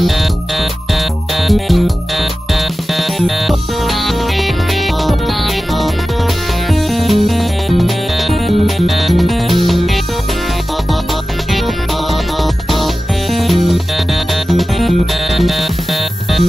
Yeah.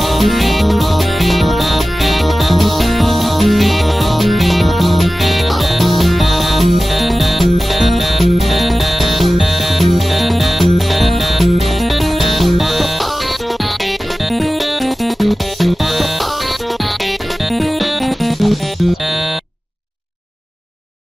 Oh,